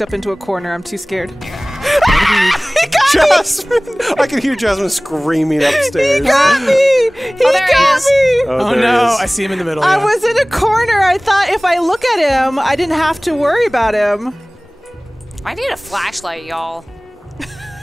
backed up into a corner. I'm too scared. Jasmine! I can hear Jasmine screaming upstairs. He got me! He oh, there he got is. me! Oh, Oh no, is. I see him in the middle. I yeah. was in a corner. I thought if I look at him, I didn't have to worry about him. I need a flashlight, y'all.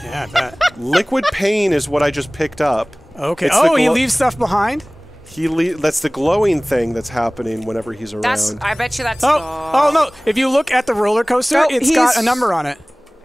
Yeah, I bet. Liquid pain is what I just picked up. Okay. It's oh, he leaves stuff behind. He le- that's the glowing thing that's happening whenever he's around. That's. I bet you that's. Oh, oh no! If you look at the roller coaster, Oh, it's got a number on it.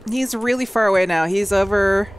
He's really far away now. He's over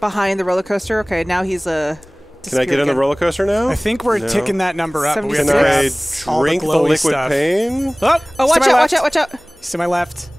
behind the roller coaster. Okay, now he's uh, a. Can I get on the roller coaster now? I think we're No. ticking that number up. we have Can to I drink the, glowy liquid stuff. pain? Oh, Oh, watch out! left. Watch out! Watch out! He's to my left.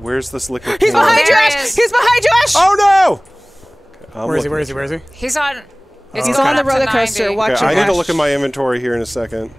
Where's this liquid He's pain? behind you, there Ash! He's behind you, Ash! Oh no! I'm Where is he? looking Where at is he? Where is he? He's on. It's He's going on the roller coaster. Watch Okay, your I need to look at my inventory here in a second.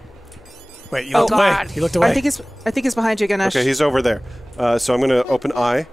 Wait, you Oh, looked away. God. He looked away. I think he's. I think he's behind you again, Ash. Okay, he's over there. Uh, so I'm going to open I.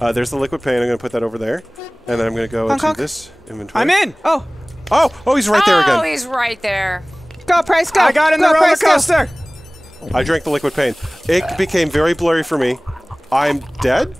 Uh, there's the liquid pain. I'm going to put that over there. And then I'm going to go Honk, into honk. this inventory. I'm in. Oh, Oh, oh, he's right there again. Oh, he's right there. go, Price, go! I got in go, the roller Price, go. coaster. I drank the liquid pain. It became very blurry for me. I'm dead.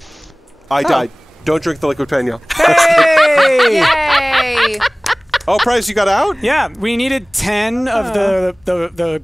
I died. Don't drink the liquid pain, y'all. Hey! Yay! Oh, Price, you got out? yeah, we needed ten of the the the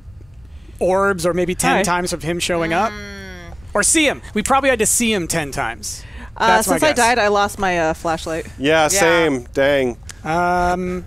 orbs, or maybe ten Hi. times of him showing up, Mm. or see him. We probably had to see him ten times. Uh, since I died, I lost my uh, flashlight. Yeah, same. Dang. Um,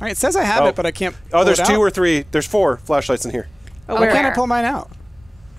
all right, it says I have Oh. it, but I can't. Oh, there's it two out. or three. There's four flashlights in here. Oh, Why where? can't I Where? pull mine out?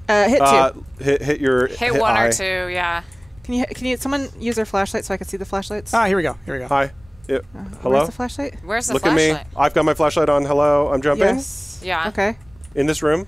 Uh, hit two. Uh, hit, hit your Hit one I. or two, yeah. can you? Can you? Someone use their flashlight so I can see the flashlights? Ah, here we go. Here we go. Hi. Yeah. Uh-huh. Hello. Where's the flashlight? Where's the Look at me. I've got my flashlight on. Hello. I'm jumping Yes. Yeah. Okay. in this room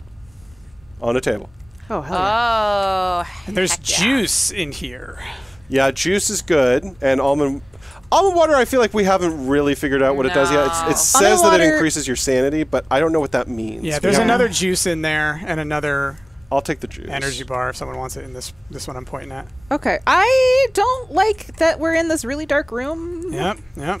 on a table. Oh hell yeah. Oh. And there's heck yeah. juice in here. Yeah, juice is good, and almond almond water. I feel like we haven't really figured out what it does yet. It's, it says that it increases your sanity, but I don't know what that means. Yeah, there's haven't- another juice in there and another I'll take the juice. energy bar if someone wants it in this this one I'm pointing at. Okay. I don't like that we're in this really dark room. Yep, yep.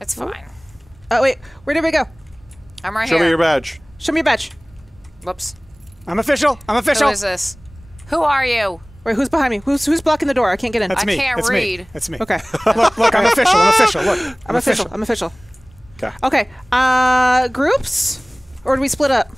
It's fine. Oh wait, where did we go? I'm right Show here. Show me your badge. Show me your badge. Whoops. I'm official. I'm official. is this? Who are you? Wait, who's behind me? Who's who's blocking the door? I can't get in. That's I me. can't That's read. me. That's me. okay. Look, look, I'm official. I'm official. Look. I'm official. I'm official. 'Kay. Okay. Uh, groups, or do we split up?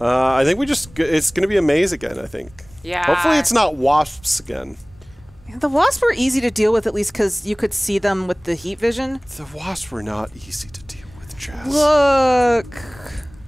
Uh, I think we just, it's going to be a maze again. I think. Yeah. Hopefully, it's not wasps again. The wasps were easy to deal with, at least because you could see them with the heat vision. The wasps were not easy to deal with, Jazz. Look.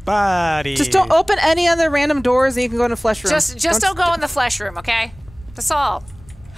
Buddy. Just don't open any other random doors, and you can go in the flesh room. Just just don't go in the flesh room, okay? That's all.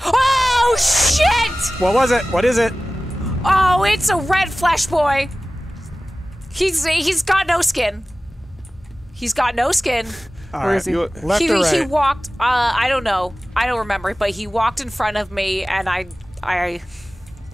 Oh shit! What was it? What is it? Oh, it's a red flesh boy. He's he's got no skin. He's got no skin. All Where right. is he? You- Left he or right? he walked. Uh, I don't know. I don't remember, but he walked in front of me, and I I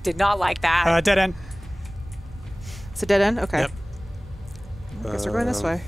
did not like that. uh, dead end. it's a dead end. Okay. Yep. I guess we're going this way.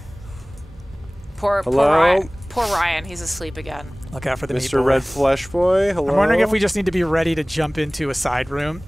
poor poor Ryan. Poor Ryan. He's asleep again. Look out for the meat Mr. Red Flesh Boy. Hello. I'm wondering if we just need to be ready to jump into a side room.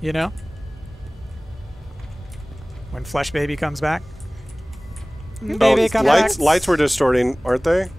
You know? When Flesh Baby comes back. Oh, Baby, come lights. back. Lights were distorting, aren't they?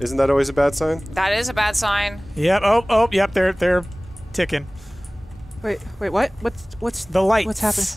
Isn't that always a bad sign? That is a bad sign. Yep. Oh, oh, yep. They're they're ticking. Wait, wait, what? What's what's The lights. What's happening?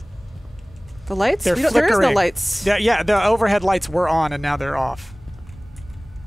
The lights? They're We don't- there is no lights. Yeah, yeah. The overhead lights were on, and now they're off.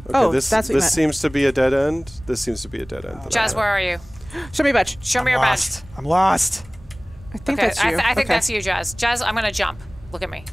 Okay, Oh, this that's what this meant. seems to be a dead end. This seems to be a dead end. that I Jazz, where are you? Show me a badge. Show me I'm your lost. badge. I'm lost. I think Okay, that's I, you. th- I think Okay. that's you, Jazz. Jazz, I'm gonna jump. Look at me.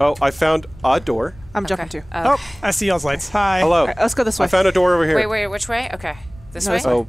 Oh, I found a door. I'm jumping too. Oh. Oh, I see y'all's lights. Hi. Hello. All right, let's go this way. I found a door over here. Wait, wait, which way? Okay, this No, way. this way. Oh,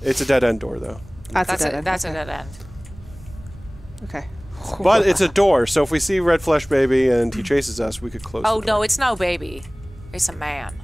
it's a dead end door though. That's, That's a dead a, end. that's okay. a dead end. Okay. But it's a door, so if we see Red Flesh Baby and he chases us, we could close. Oh the door. no, it's no baby. It's a man.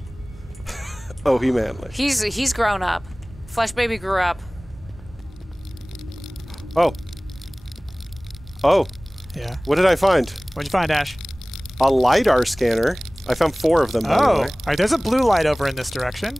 Oh, he manly. He's he's grown up. Flesh baby grew up. Oh. Oh, Yeah. what did I find? What'd you find, Ash? A lidar scanner. I found four of them. By Oh. the All way. right. There's a blue light over in this direction.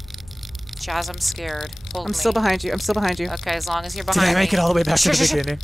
Jazz, I'm scared. Hold I'm me. still behind you. I'm still behind you. Okay, as long as you're behind Did behind I make me. it all the way back to the sure, sure. beginning?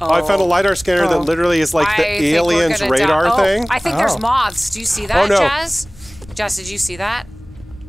Oh, I found a lidar scanner Oh. that literally is like the I aliens radar. Oh, thing. I think Oh. there's moths. Do you see that, Oh, no. Jazz? Jazz, did you see that?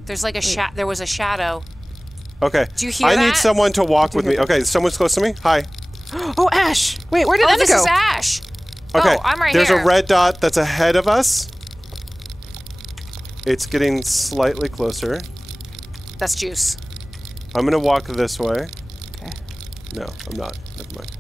There's like a sha- there was a shadow. Okay. Do you hear I that? need someone to walk with me. Okay, someone's close to me. Hi. Oh, Ash. Wait, where did Oh, Anna this go? is Ash. Okay. Oh, I'm right There's here. a red dot that's ahead of us. It's getting slightly closer. That's Juice. I'm gonna walk this way. Okay. No, I'm not. Never mind.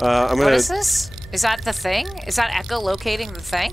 Uh, I'm gonna. is this? Is that the thing? Is that Echo locating the thing?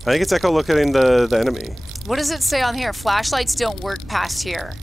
I think it's Echo looking the the enemy. What does it say on here? Flashlights don't work past here.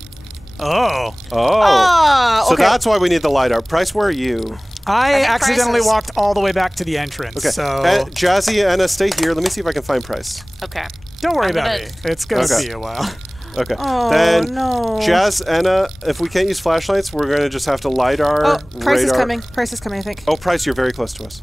Oh. Oh. Ah, So that's why we need the lidar. Price, where are you? I, think accidentally Price walked all the way back to the entrance. Okay. So Uh, Jazzy, Anna, stay here. Let me see if I can find Price. Okay. don't worry I'm about gonna- me. It's gonna Okay. be a while. Okay. Oh, then no. Jazz, Anna, if we can't use flashlights, we're gonna just have to lidar. Oh, Price is coming. Price is coming, I think. Oh, Price, you're very close to us.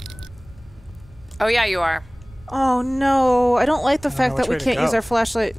Oh yeah, you are. Oh, no. I don't like the fact that we can't use our flashlight.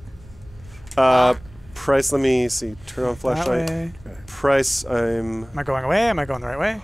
Uh, Price, let me see. Turn on That flashlight. way. Price, I'm. Am I going away? Am I going the right way?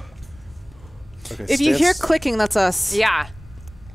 Okay, If you hear clicking, that's us. Yeah.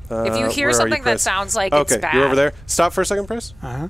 Uh, If you hear something that sounds like Okay, it's bad. you're over there. Stop for a second, Price. Uh huh.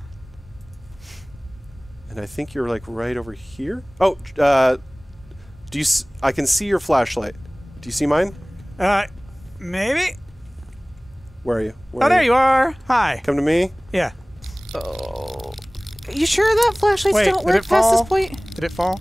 And I think you're like right over here. Oh, uh, do you? S- I can see your flashlight. Do you see mine? Uh, maybe. Where are you? Where Oh, are there you are. Hi. Come to me. Yeah. Are you sure that flashlights Wait, don't did work it past this fall? point? Did it fall?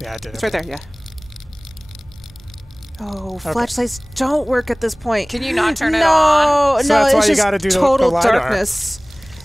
Yeah, it did. It's right there, yeah. Oh, Okay. flashlights don't work at this point. Can you not turn it no, on? So No, that's why it's you just gotta do the- the total darkness.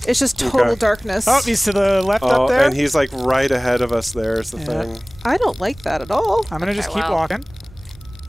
It's just total Okay. darkness. Oh, he's to the left Oh, up there. and he's like right ahead of us. There's the Yeah. thing. I don't like that at all. I'm gonna just keep well. walking.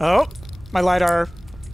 Oh, my lidar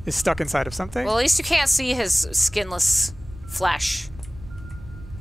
is stuck inside of something. Well, at least you can't see his skinless flesh.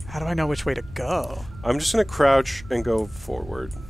How do I know which way to go? I'm just gonna crouch and go forward.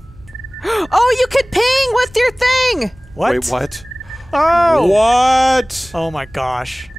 Oh, you could ping with your thing. What? Wait, what? Oh. What? Oh my gosh.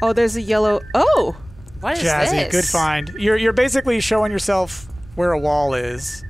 Oh, there's a yellow. Oh, What is Jazzy, this? good find. You're you're basically showing yourself where a wall is.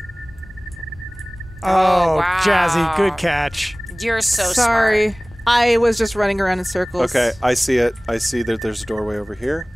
Oh, oh wow. Jazzy, good catch. You're so sorry. smart. I was just running around in circles. Okay, I see it. I see that there's a doorway over here.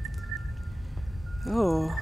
Oh,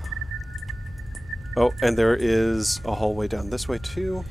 Oh, and there is a hallway down this way too.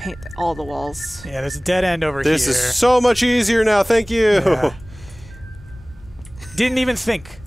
Paint all the walls. Yeah, there's a dead end over here. This is so much easier now. Thank you. Yeah. Didn't even think.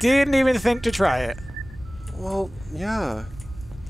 Didn't even think to try it. Well, yeah.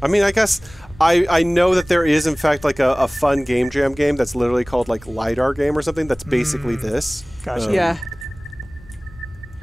I mean, I guess I I know that there is in fact like a, a fun game jam game that's literally called like lidar game or something. That's basically this. Gotcha. Um, yeah.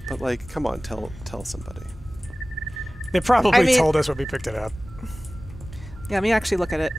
But like, come on, tell tell somebody. They probably I mean- told us when we picked it up. Yeah, let me actually look at it.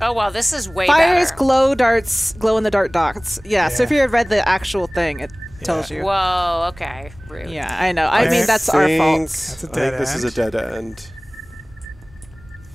Oh wow, this is way Fires, better. glow darts, glow in the dark dots. Yeah, so if Yeah. you read the actual thing, it tells you. Whoa. Okay. Rude. Yeah, I know. I, I mean, that's our fault. That's a I dead think this is a dead end.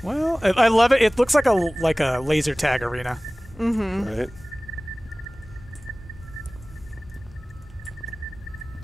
Well, I, I love it. It looks like a like a laser tag arena. Mm-hmm. Right?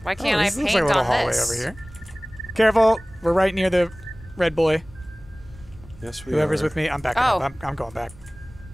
Why Oh, can't this I looks paint like a little on hallway this? over here. Careful, we're right near the red boy. Yes, we Whoever's are. with me, I'm backing Oh. up. I'm, I'm going back.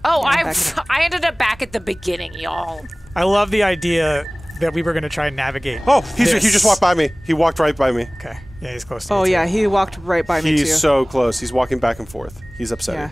Oh, I back I ended up back at the beginning, y'all. I love the idea that we were going to try and navigate. Oh, he's, he just walked by me. He walked right by me. Okay, yeah, he's close to Oh you, yeah, too. he walked right by me too. He's so close. He's walking back and forth. He's upset. yeah.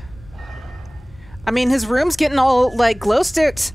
I mean, his room's getting all like glow sticked,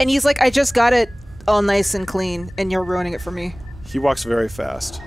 and he's like, "I just got it all nice and clean, and you're ruining it for me." He walks very fast.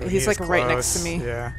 he's He is like right next to me. Yeah.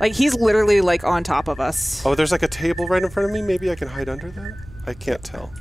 Like he's literally like on top of us. Oh, there's like a table right in front of me. Maybe I can hide under that. I can't tell.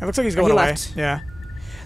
It looks like he's Oh, he going away. left. Yeah.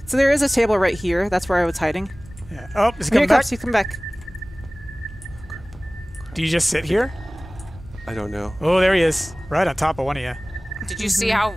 So there is a table right here. That's where I was hiding. Yeah. Oh, he's he Here coming he back? comes. He come back. Do you just sit here? I don't know. Oh, there he is, right on top of one of you. Did you Mm-hmm. see how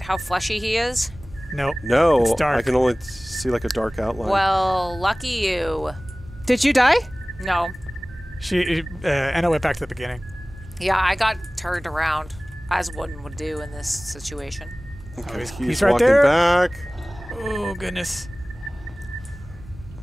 how fleshy he is? Nope. No, It's dark. I can only see like a dark outline. Well, lucky you. Did you die? No. She, uh, Anna went back to the beginning. Yeah, I got turned around, as one would do in this situation. okay, he's- he's, he's right walking there. back. Oh goodness.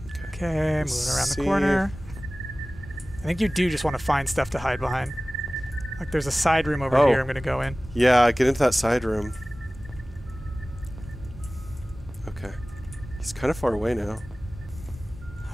Okay. Okay, moving around See. the corner. I think you do just want to find stuff to hide behind. Like there's a side room over Oh. here. I'm gonna go in. Yeah, get into that side room. Okay. He's kind of far away now.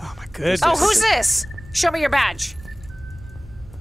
Oh my goodness. Oh, who's this? Show me your badge.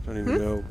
I don't even know.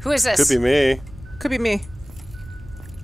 Who is this? Could be me. Could be me.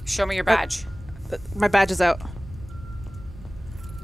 Show me your badge. Uh, My badge is out.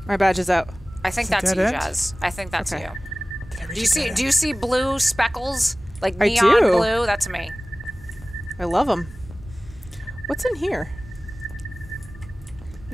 My badge is out. I think that's you, end? Jazz. I think that's Okay. you. Did I reach Do you see? end? Do you see blue speckles? Like I neon do. blue? That's me. I love them. What's in here?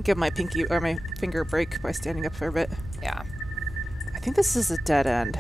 Give my pinky or my finger a break by standing up for a bit. Yeah. I think this is a dead end.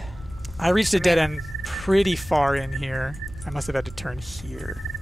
I reached a dead end pretty far in here. I must have had to turn here.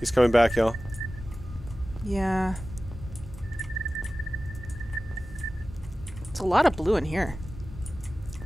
He's coming back, y'all. Yeah. It's a lot of blue in here.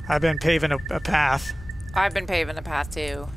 I've been paving a, a path. I've been paving the path too.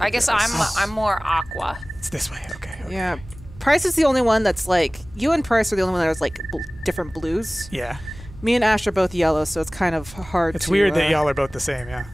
I guess I'm I'm more aqua. It's this way. Okay. okay. Yeah. Price is the only one that's like you and Price are the only one that has like bl- different blues. Yeah. Me and Ash are both yellow, so it's kind of hard. It's to, weird uh, that y'all are both the same. Yeah.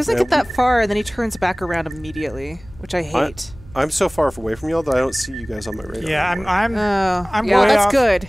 Doesn't Yeah, get that far, and then he turns back around immediately, which I hate. I'm so far away from y'all that I don't see you guys on my radar. Yeah. I'm. I'm. Oh, I'm yeah, way that's off. good.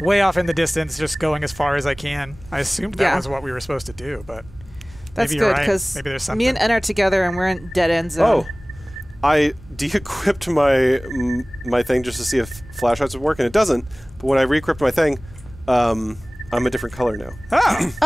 way off in the distance, just going as far as I can. I assumed that Yeah. was what we were supposed to do, but That's maybe good right. because maybe there's me and something. En are together, and we're in dead end zone. Oh. I de-equipped my my thing just to see if flashlights would work, and it doesn't. But when I re-equipped my thing, um, I'm a different color now. oh,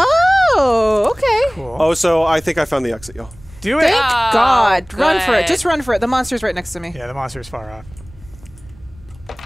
Oh, okay. Cool. Oh, so I think I found the exit, y'all. do it. Thank Oh, God. Run for it. Just run for it. The monster's right next to me. Yeah, the monster's far off.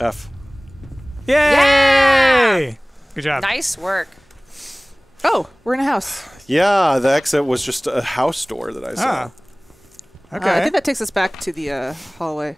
F. Yay! Yeah! Good job. Nice work. Oh, we're in a house. Yeah, the exit was just a house door that I saw. Ah. Uh, Okay. I think that takes us back to the uh, hallway.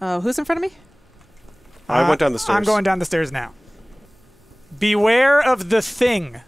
Uh, who's in front of me? I Uh, went down the stairs. I'm going down the stairs now. Beware of the thing.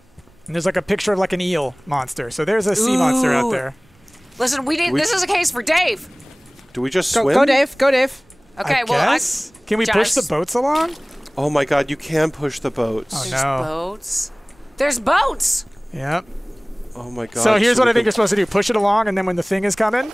And there's like a picture of like an eel monster. So there's a sea monster out there. Listen, we didn't. We- This is a case for Dave. Do we just Go, swim? go, Dave. Go, Dave. Okay. I well, guess. Can we push the boats along? Oh my God, you can push the boats. Oh, I, no. there's boats. There's boats. Yep. Oh my God. so here's what I think you're supposed to do: push it along, and then when the thing is coming,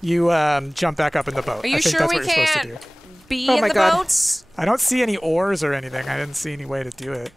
you um, jump back up in the boat. Are you I think sure that's we what you're supposed to can't do. be Oh in my the God. boats? I don't see any oars or anything. I didn't see any way to do it.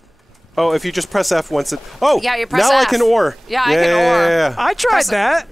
Oh, if you just press F once it. Oh, Yeah, you press now I F. can oar. Yeah, I can yeah, oar. Yeah, yeah. I tried Press- that.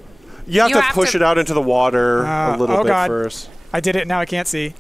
You have You to have push to- it out into the water Uh, a little oh bit God. first. I did it. Now I can't see.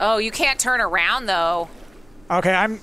Oh, you can't turn around though. Okay, I'm.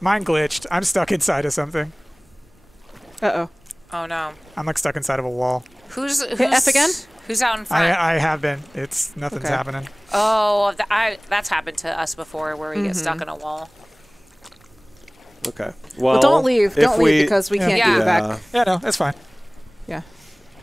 Mine glitched. I'm stuck inside of something. Uh oh. Oh no. I'm like stuck inside of a wall. Who's who's F again? Who's out in front? I, I have been. It's nothing's Okay. happening. oh, th- I, that's happened to us before, where we get stuck in a wall. Okay. Well, Well, don't leave. Don't we, leave because we Yeah. can't Yeah. get you back. Yeah, no, that's fine. Yeah.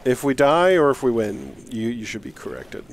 If we die or if we win, you you should be corrected.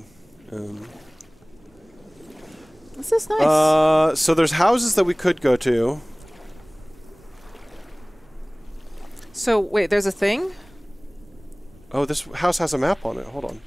Um, This is nice. uh, so there's houses that we could go to. so wait, there's a thing. Oh, this house has a map on it. Hold on.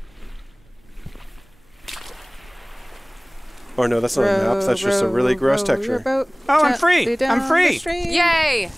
Or no, that's not a map. That's just a really gross texture. Oh, I'm free. I'm free. Yay!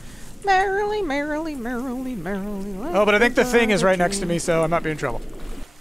Merrily, merrily, merrily, merrily. Oh, but I think the thing is right next to me, so I might be in trouble.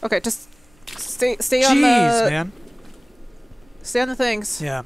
Okay, just stay, stay on the. Jeez, the, man. stay on the things. Yeah.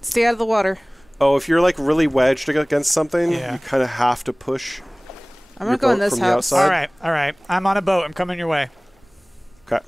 Stay out of the water. Oh, if you're like really wedged against something, Yeah. you kind of have to push. I'm gonna go in this house. All right, all right. I'm on a boat. I'm coming your way. Okay.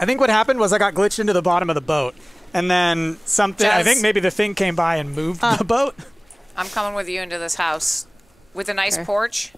I think what happened was I got glitched into the bottom of the boat, and then something. I think maybe the thing came by and moved Ah. the boat. I'm coming with you into this house with a nice Okay. porch.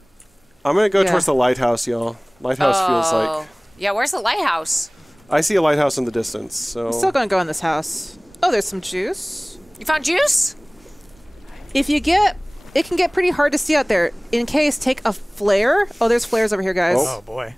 I'm gonna go Yeah. towards the lighthouse, y'all. Lighthouse feels like Oh. Yeah, where's the lighthouse? I see a lighthouse in the distance. So I'm still gonna go in this house. Oh, there's some juice. You found juice? If you get, it can get pretty hard to see out there. In case, take a flare. Oh, there's flares over here, guys. Oh boy.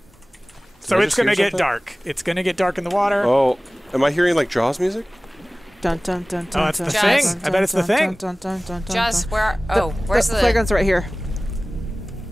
So I it's gonna get something? dark. It's gonna get dark in the water. Oh, am I hearing like Jaws music? Dun dun dun dun. Oh, it's the dun, thing. dun, I bet it's the thing. Dun, dun, dun, dun, Just dun. where? The- Oh, where's the, the? flare guns right here?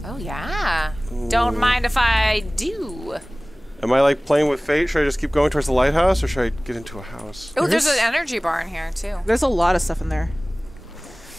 Oh yeah. Don't mind if I do. Am I like playing with fate? Should I just keep going towards the lighthouse, or should I get into a house? Oh, there's There's- an energy bar in here too. There's a lot of stuff in there.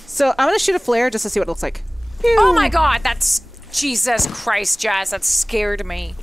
So I'm gonna shoot a flare just to see what it looks like. Oh my God, that's Jesus Christ, Jazz. That scared me.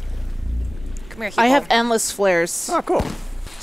Come here. I have endless flares. Oh, cool.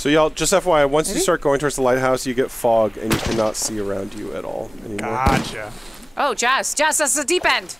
So y'all, just FYI, once you start going towards the lighthouse, you get fog and you cannot see around you at all anymore. Gotcha. Oh, Jazz. Jazz, that's the deep end.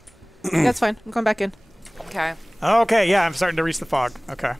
That's fine. I'm going back in. Okay. Okay, yeah, I'm starting to reach the fog. Okay.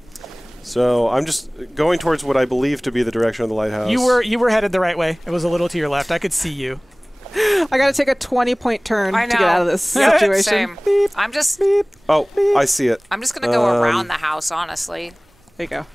So I'm just going towards what I believe to be the direction of the lighthouse. You were you were headed the right way. It was a little to your left. I could see you. I gotta take a 20 point turn I to get out of know. this Yep, situation. Same. I'm just Oh, I see it. I'm just gonna go Um, around the house, honestly. There you go.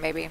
Maybe.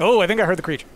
Oh, I think I heard the creature.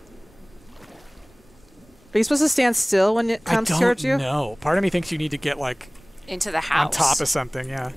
Are you supposed to stand still when it comes I don't towards you? know. Part of me thinks you need to get like Into the house. on top of something. Yeah.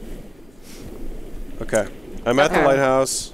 Okay. I'm at the lighthouse.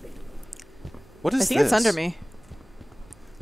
What is this? I think this? it's under me.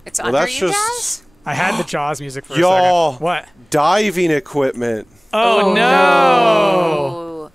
It's Well, under that's you just- guys? I had the Jaws music for a Y'all. What? Diving equipment. Oh, Oh, no! Ooh.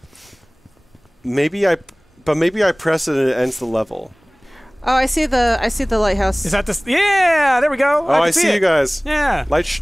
Maybe I, but maybe I press it and it ends the level. Oh, I see the I see the lighthouse. Is that this? Yeah, there we go. Oh, I, can see, it. you guys. Yeah. Light, sh-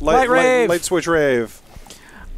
Light light, rave. light switch rave.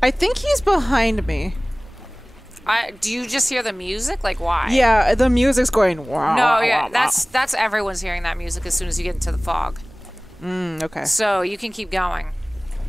I think he's behind me. I, do you just hear the music? Like why? Yeah, the music's going wow. No, wow, yeah, wow, that's that's everyone's hearing that music as soon as you get into the fog. wow. Mm, okay. So you can keep going.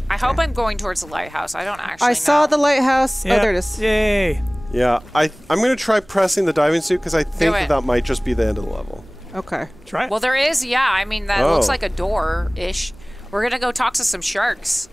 I hope I'm going towards the lighthouse. I don't actually. I saw the lighthouse. yeah. Oh, there it is. Yay. Yeah, I I'm gonna try pressing the diving suit because I think that that might just be the end of the level. Okay. Try it. Well, there is. Yeah, I mean that Oh. looks like a door ish. We're gonna go talk to some sharks.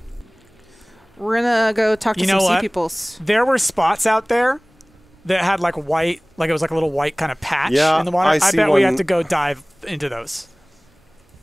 We're gonna go talk to You some know sea peoples. there were spots out there that had like white, like it was like a little white kind of patch Yeah, in the water. I I, see bet we have to go dive into those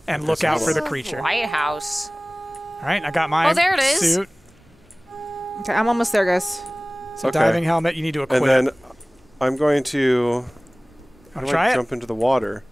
and look out for the creature. All Lighthouse. All right, I got my Oh, there it is. suit. Okay, I'm almost there, guys. So Okay. diving helmet, you need to equip. And then I'm going to Wanna how do try I it? jump into the water.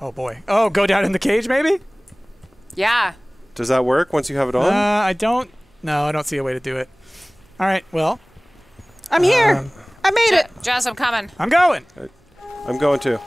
Oh boy. Oh, go down in the cage, maybe? Yeah. Does that work once you have it Uh, on? I don't. No, I don't see a way to do it. All right. Well, I'm here. Um, I made J- it. Jazz, I'm coming. I'm going. I'm going to.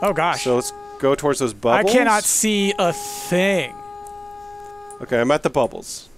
Oh gosh. So let's go towards those bubbles. I cannot see a thing. Okay, I'm at the bubbles.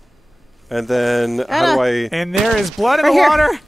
And then how do I? And there is blood in Right the here. water.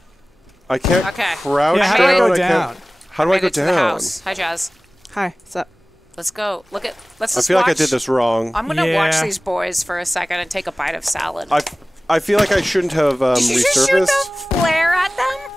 I can't Okay. crouch Yeah, how I do I go down. down? How do I Made go it down? Hi, Jazz. Hi. What's up? Let's go. Look at. Let's I just feel like I did this wrong. I'm gonna watch these boys for a second and take a bite of salad. I, I feel like I shouldn't have um, Did you just shoot the flare at them?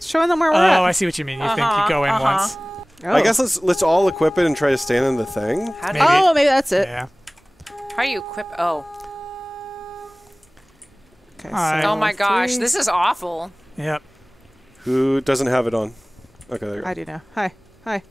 Showing them where we're Oh, at. I see what you mean. You think Uh-huh, you go in uh-huh. once. Oh. I guess let's let's all equip it and try to stand in the thing. Maybe. Oh, maybe that's it. Yeah. how do you equip? Oh. Okay, Hi. so Oh my gosh, three- this is awful. Yep. Who doesn't have it on? Okay, there you go. I do now. Hi. Hi.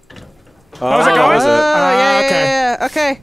Oh, How's it that going? Oh, it. yeah, yeah, okay. yeah, yeah. Okay.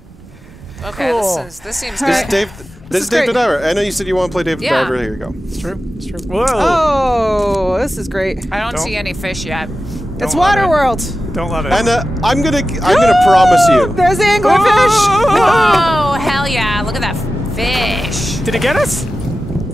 Okay, Cool. this is this seems All This good. is Dave. This, is is Dave the great. Diver. I know you said you want to play Dave the Yeah. Diver. Here you go. It's true. It's true. Whoa. Oh, this is great. I don't, Don't- see any fish yet. It's Don't love it. Waterworld. Don't love it. And uh, I'm gonna I'm gonna promise you. There's the anglerfish. Oh hell yeah! Look at that fish. Did it get us?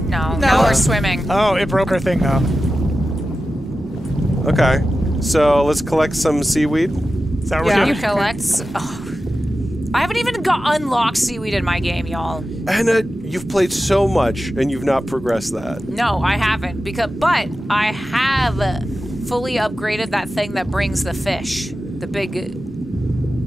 No, No. now we're swimming. Oh, it broke our thing though. Okay. So let's collect some seaweed. Is that what Yeah. You collect. Oh. I haven't even got unlocked seaweed in my game, y'all. Anna, you've played so much and you've not progressed that. No, I haven't. Because, but I have fully upgraded that thing that brings the fish. The big.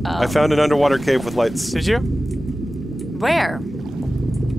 I um, found an underwater cave with lights. Did you? Where?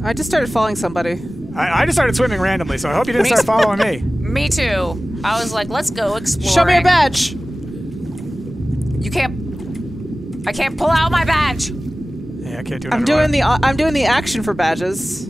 I just started following somebody. I, I just started swimming randomly, so I hope you didn't Me start following me. Me too. I was like, let's go explore. Show me your badge. You can't. I can't pull out my badge. Yeah, I can't do it. I'm doing the uh, I'm doing the action for badges.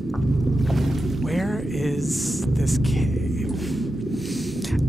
Where is this cave?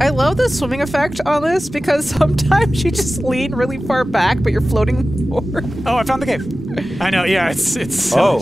I love the swimming effect on this because sometimes you just lean really far back, but you're floating forward. Oh, I found the cave. I know. Yeah, it's it's. Oh.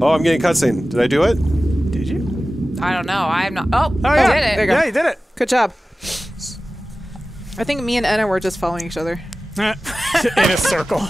Oh, I'm getting cutscene. Did I do it? Did you? I don't know. I am not. Oh, Oh I yeah. did it. There you go. Yeah, you did it. Good job. I think me and Anna were just following each other. in a circle.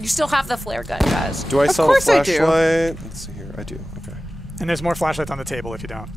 You still have the flare gun, guys. Do I Of sell a course I flashlight? Let's see here. I do. Okay. And there's more flashlights on the table if you don't.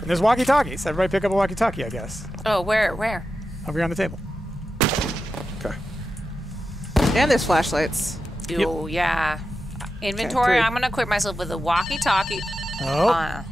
And there's walkie-talkies. Everybody pick up a walkie-talkie, I guess. Oh, where? Where? Over here on the table. Okay. And there's flashlights. Oh, yeah. Inventory. three. I'm gonna equip myself with a walkie-talkie. Oh. Uh,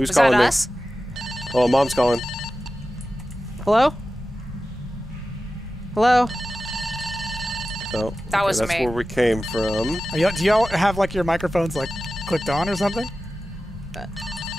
Who's was calling that me? us? Oh, mom's calling. Hello? Hello? Oh, That okay, was that's me. where we came from. Are y'all- do y'all have like your microphones like clicked on or something?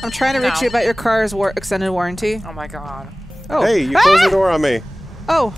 I'm trying to reach you about your car's war- extended warranty. Oh my god. Oh. Hey, you Ah! closed the door on me. Oh.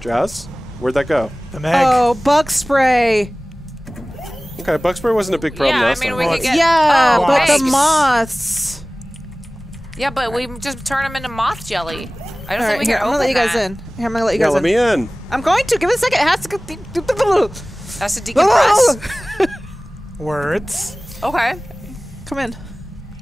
Jazz, where'd that go? The Meg. Oh, bug spray. Okay, bug spray wasn't a big problem Yeah, I last mean, time. we could get. Yeah, oh, but the moths. Yeah, but we just turn them into moth jelly. I don't All think right, we here, can I'm gonna open let you guys that. in. Here, I'm gonna let you yeah, guys let in. me in. I'm going to. Give it a second. It has to go. That's to decompress. Words. okay. Come in.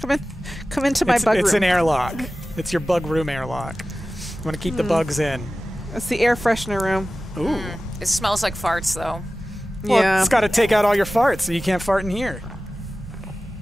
Come in. Come into my It's, bug it's room. an airlock. It's your bug room airlock. You want to keep the Hmm. bugs in. It's the air freshener room. Ooh. It smells like farts, though. Well, yeah. it's got to take out all your farts, so you can't fart in here.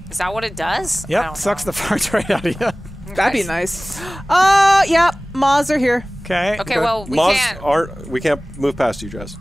Is that what it does? I Yep, sucks know. the farts right out of you. That'd be nice. Uh, yeah. Moths are here. Okay. Okay, well, we Moths can't. aren't. We can't move past you, Jazz.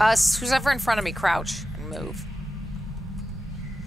Us, who's ever in front of me, crouch and move.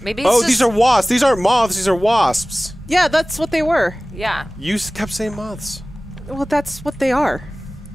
Maybe it's Oh, just, these are wasps. These aren't moths. These are wasps. Yeah, that's what they were. Yeah. You kept saying moths. Well, that's what they are.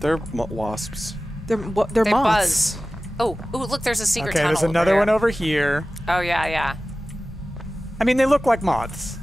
They're mo- wasps. They're wa- they're They moths. buzz. Oh, ooh, look, there's a secret Okay, tunnel. there's another over one over here. Oh, yeah, yeah. I mean, they look like moths.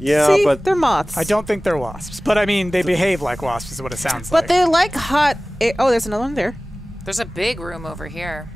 Yeah, See? but they're moths. I don't think they're wasps, but I mean, they behave like wasps, is what it sounds But like. But they like hot. Air. Oh, there's another one there. There's a big room over here.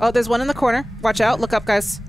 Oh, there's one in the corner. Watch out. Look up, guys.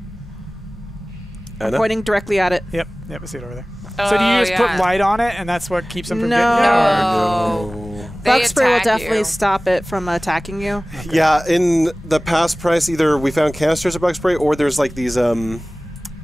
I'm pointing directly at it. Yep, yep, I see it over there. So do you Oh, just yeah. put light on it, and that's what keeps them from No. getting you? No. They Bug spray will definitely you. stop it from attacking you. Yeah, in the past price, either we found canisters of bug spray or there's like these um,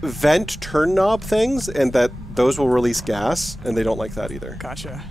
vent turn knob things, and that those will release gas, and they don't like that either. Gotcha.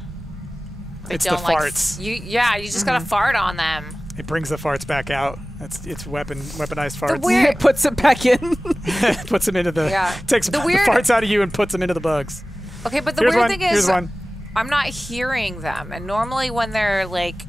They It's the don't like farts. You, yeah, you just gotta fart on them. It brings the farts back out. It's it's weapon weaponized farts. weird- It puts it back in. puts them into the Yeah. takes The the, farts out of you and puts them into the bugs. Okay, but the Here's weird one. thing Here's is, one. I'm not hearing them, and normally when they're like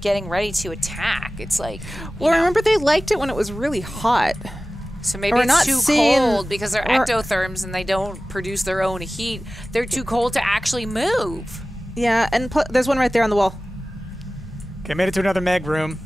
getting ready to attack, it's like. you well, know, remember they liked it when it was really hot. So maybe we're it's not too seeing- cold because they're or- ectotherms and they don't produce their own heat. They're too cold to actually move. Yeah, and pl- there's one right there on the wall. Okay, made it to another Meg room.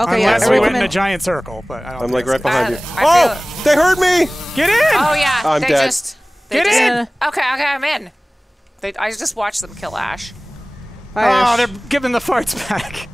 Okay, yeah. Unless we went in a giant circle, but I don't. I'm like right that's- behind Uh, you. I Oh, they heard me! Get in! Oh yeah, I'm they dead. just they Get just, in! Okay, okay, I'm in. They, I just watched them kill Ash. Bye, Oh, Ash. they're giving the farts back.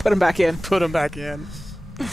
Put them back in. Put them back in.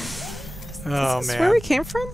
Oh Is this man. where we came from?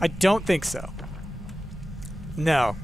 I don't think so. No,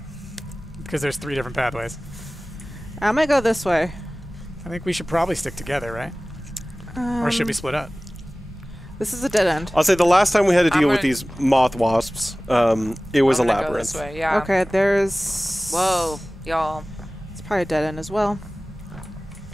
because there's three different pathways. I'm gonna go this way. I think we should probably stick together, right? Um, or should we split up? This is a dead end. I'll say the last time we had to deal with these moth wasps, um, it was I'm a gonna go labyrinth. this way, yeah. Okay, there's. Whoa, y'all. It's probably a dead end as well.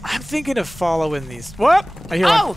I'm thinking of following these. What? I hear Oh one.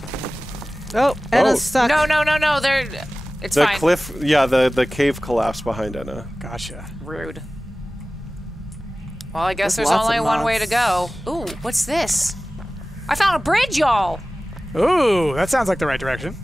Oh, Anna's Oh. stuck. no, no, no, no! They're. It's The fine. cliff, yeah, the the cave collapsed behind Enna. Gotcha. Rude. Well, I guess There's there's, only of one way to go. Ooh, what's this? I found a bridge, y'all. Ooh, that sounds like the right direction.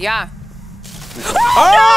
Yeah. Ah!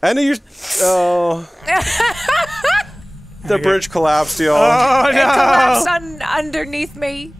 Enna, you're. Oh. the bridge collapsed, y'all. Oh no! It no! collapsed un- underneath me.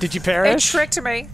Did you perish? It tricked me.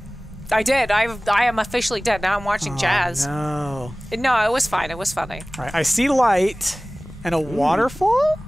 I did. I I am officially dead. Now I'm watching oh, jazz. No. No, it was fine. It was funny. All right, I see light and a mm. waterfall.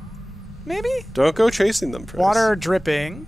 Maybe Don't go chasing them, Chris. water dripping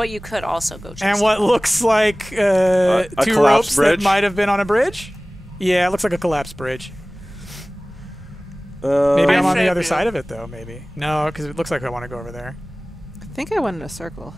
But you could also go chase. and what looks like uh, a two ropes bridge? that might have been on a bridge. Yeah, it looks like a collapsed bridge. Uh, Maybe I I'm on the other side of it though. Maybe no, because it looks like I want to go over there. I think I went in a circle.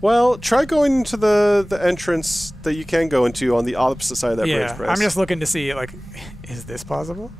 Well, try going to the the entrance that you can go into on the opposite side of that yeah, bridge, Chris. I'm just looking to see like, is this possible?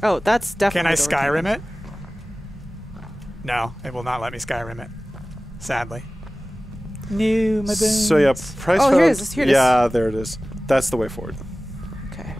Oh, that's definitely. Can I Skyrim it? No, it will not let me Skyrim it. Sadly. New my So yeah, price. Oh, here it is, here it is. yeah, there it is. That's the way forward. Okay.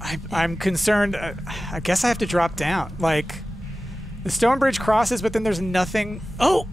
I, I'm concerned. Uh, I guess I have to drop down. Like, the stone bridge crosses, but then there's nothing. Oh,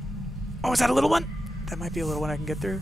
oh, is that a little one? That might be a little one I can get through.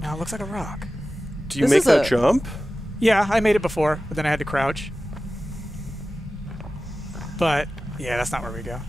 No, it looks like a rock. Do you This make that a- jump? Yeah, I made it before, but then I had to crouch. But yeah, that's not where we go.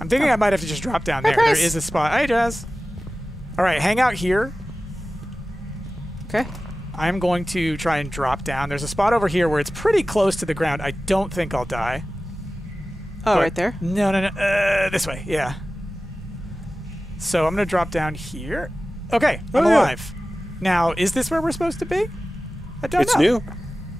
I'm thinking I might have to just drop down Hi, there. There Price. a spot. Hey, Jazz. All right, hang out here. Okay. I'm going to try and drop down. There's a spot over here where it's pretty close to the ground. I don't think I'll die. Oh, But- right there. No, no, no. Uh, this way. Yeah. So I'm gonna drop down here. Okay, I'm Oh, yeah. alive. Now, is this where we're supposed to be? I don't It's know. new. All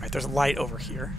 right, there's a light over here.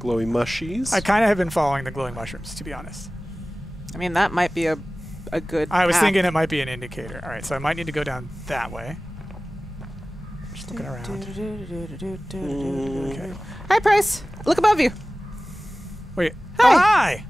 Glowy mushies. I kind of have been following the glowing mushrooms, to be honest. I mean, that might be a a good. I was path. thinking it might be an indicator. All right, so I might need to go down that way. Just looking around. Mm. Okay. Hi, Price. Look above you. Wait. Hi. Oh, hi.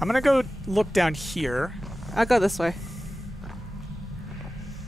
I'm gonna go look down here. I'll go this way.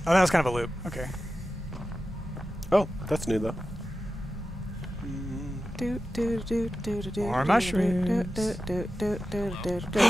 Oh, that was kind of a loop. Okay. oh, that's new though. More mushrooms.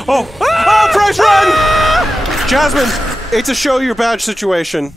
Oh, Oh, price run! Jasmine, it's a show your badge situation.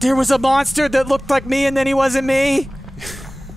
There was a monster that looked like me, and then he wasn't me.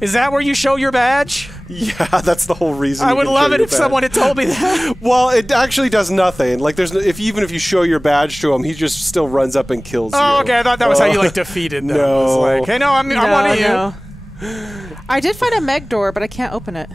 Is that where you show your badge? Yeah, that's the whole reason. I would love it if badge. someone had told me that. Well, it actually does nothing. Like, there's no, if even if you show your badge to him, he just still runs up and kills you. Oh, okay. I thought that was how you Oh. like defeated them. No. It was like, hey, no, I'm, I'm one of you. No. I did find a Meg door, but I can't open it.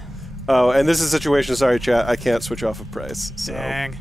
Oh, and this is a situation. Sorry, chat. I can't switch off of Price. So, Dang.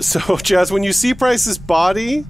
so Jazz, when you see Price's body,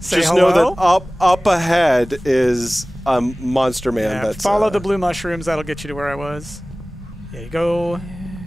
Say just hello. know that up up ahead is a monster man. Yeah, that's follow uh, the blue mushrooms. That'll get you to where I was. Yeah, you go. Yeah,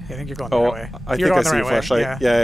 I think you're going the Oh, right way. I you're think I see the a flashlight. way. Yeah, yeah,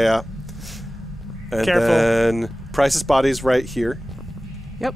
yeah. And Careful. then Price's body's right here, Yep.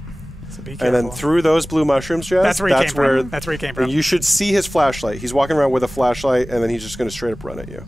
So be careful. and then through those blue mushrooms, Jazz. That's where he that's came where from. That's where he came and from. you should see his flashlight. He's walking around with a flashlight, and then he's just going to straight up run at you.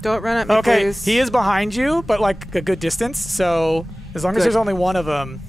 Don't run at me, Okay, please. he is behind you, but like a good distance. So as long as there's only one of them,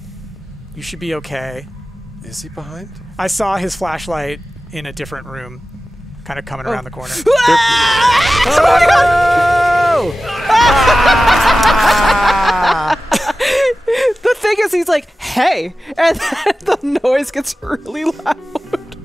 you should be okay. Is he behind? I saw his flashlight in a different room, kind of coming oh. around the corner. Ah! Oh! the thing is, he's like, "Hey," and then the noise gets really loud.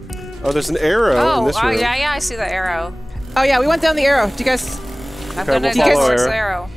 Oh, there's an arrow in Oh, this uh, room. yeah, yeah, I see the arrow. Oh yeah, we went down the arrow. Do you guys? I'm Okay, gonna we'll go follow towards her. the arrow.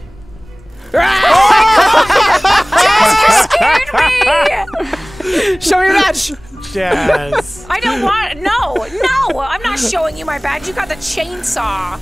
Show me your badge. Jazz. I don't want. No, no, I'm not showing you my badge. You got the chainsaw.